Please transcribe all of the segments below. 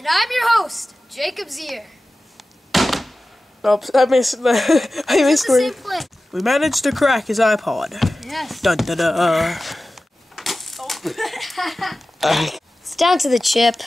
And I'm your host, Jacob Zier. Oops, I missed the. I missed the same place. We managed to crack his iPod. Yes. Dun da da. Uh. It's down to the chip.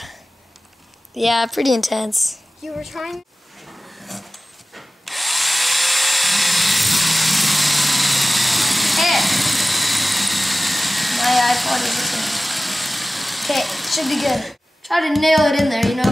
Yeah, pretty intense. You were trying. Hey. My iPod is missing. Okay, should be good. Try to nail it in there, you know.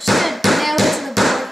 Should nail it to the board.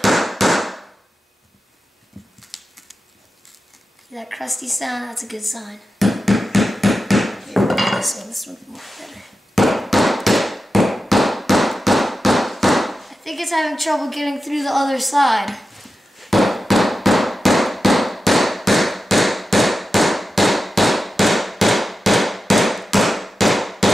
That crusty sound, that's a good sign. Here, this one, this better. I think it's having trouble getting through the other side.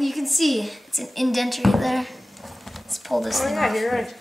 Well, you can see it's an indent right there. Let's pull this Oh thing yeah, off. you're right.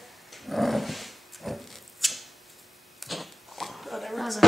Oh, that was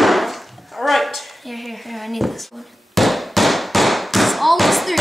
All right. Here, here, here, I need this one. It's almost through.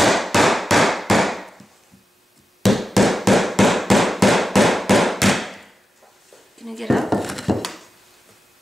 Gonna get out?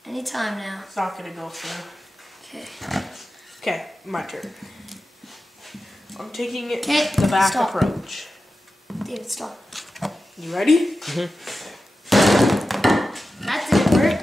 Anytime now. It's not gonna go through. Okay. Okay, my turn. I'm taking it Okay, the back stop. approach. David, stop. You ready? Mm-hmm. That didn't work.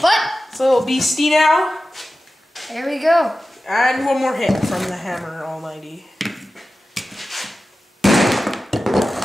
But, So little beastie now, there we go. and one more hit from the hammer almighty.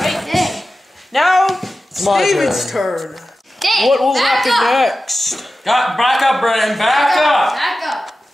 Okay. Now it's my David's turn. Okay, What will happen up. next? Got back up, Brennan. Back up. Back up.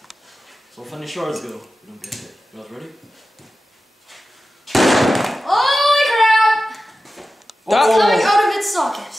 So funny shorts go. We don't get hit. You guys ready? Holy crap! That It's oh. coming out of its socket.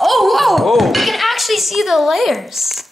Oh, whoa! Oh. Whoa. You can actually see the layers.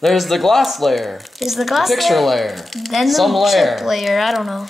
There's the glass layer. There's the glass Picture layer. layer. Then the Some layer. chip layer, I don't know.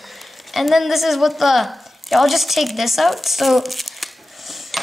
And then this is what the, here, I'll just take this out so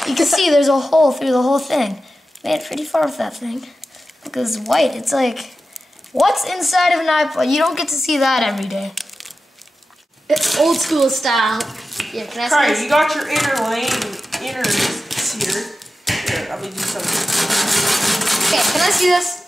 you can see there's a hole through the whole thing. Made it pretty far with that thing. Because it's white, it's like, what's inside of an iPod? You don't get to see that every day. It's old school style. Yeah, can see you got your inner lane, inner sear. Here, let me do something. Okay, can I see this?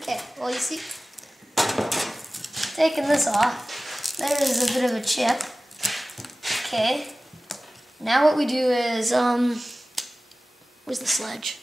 Okay, well you see, taking this off, there is a bit of a chip. Okay, now what we do is, um, where's the sledge?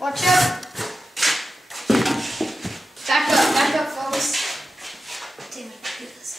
Watch out! Back up, back up, folks. David, do this.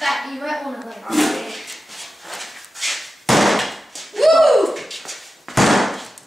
Back, you might want to like. Woo!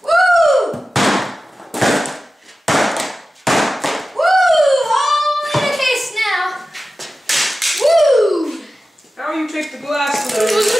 Woo! Woo! All in a case now. Woo! Now you take the glass layer.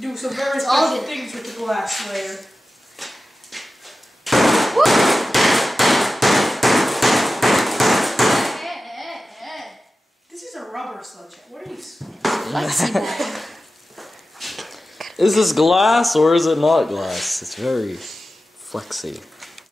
Do some very It's special things with the glass layer. Woo! Hey, hey, hey. This is a rubber sledge. What are you? S- Is this glass or is it not glass? It's very flexy.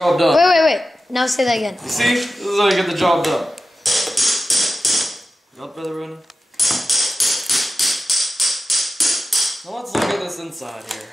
Job done. Wait, wait, wait. Now say that again. You see? This is how you get the job done. Got brother Brennan? Now let's look at this inside here.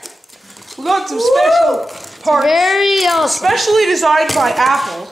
We got some special parts, Very awesome. specially designed by Apple.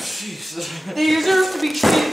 Jeez. They deserve to be treated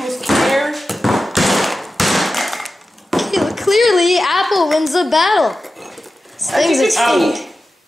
Apple wins the battle. This As you thing's can a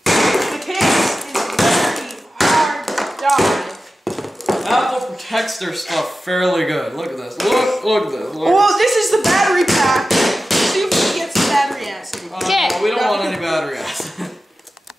the case is very hard to die. Apple protects their stuff fairly good. Look at this. Look, look at this. Look. Well, this is the battery pack. See if we can get some battery acid. Uh, Okay. we don't want any battery acid.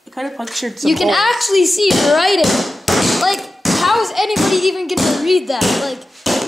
It kind of punctured some You can holes. actually see the writing. Like, how is anybody even gonna read that? Like,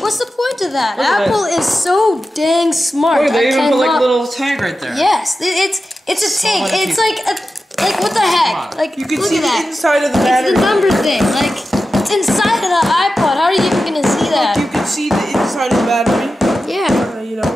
what's the point of that? Look. Apple is so dang smart. Look, they I even put like a little tag right there. Yes, it- it's it's a So tank. It's people. like a like what the heck? Like You can look see at the that. inside of the It's battery. the number thing. Like it's inside of the iPod. How are you even gonna see that? You can see the inside of the battery. Yeah. Uh, you know.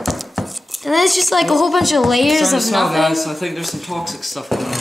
And then it's just like a whole bunch of layers of smell, nothing. guys. I think there's some toxic stuff going on.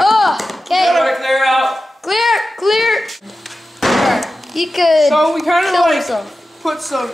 Oh, okay. Gotta clear out. Clear, clear. He could So we kind of like himself. Put some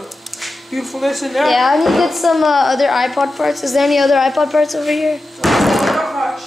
beautifulness in there. Yeah, I need to get some uh, other iPod parts. Is there any other iPod parts over here? Not much.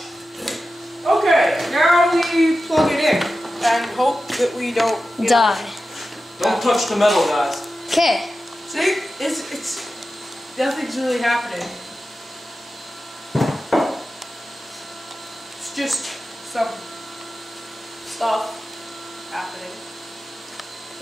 Okay, now we plug it in and hope that we don't you know- Die. Don't touch the metal, guys. Okay. See, it's it's nothing's really happening. It's just some stuff happening.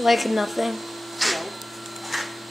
Like nothing.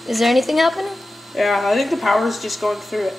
You know. Is there anything happening? Yeah, I think the power is just going through it.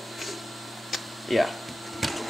Yeah.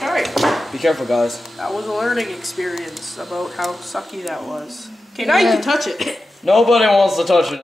Alright, Be careful, guys. that was a learning experience about how sucky that was. Okay, now you can touch it. Nobody wants to touch it.